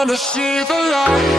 wanna see the light.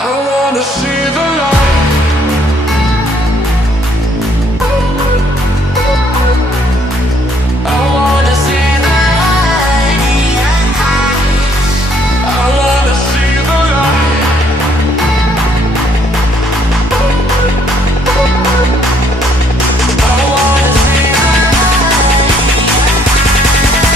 I wanna see the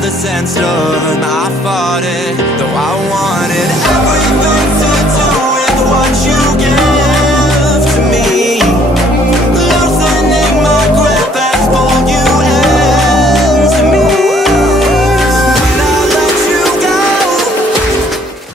the sandstorm. I fought it, though I wanted everything.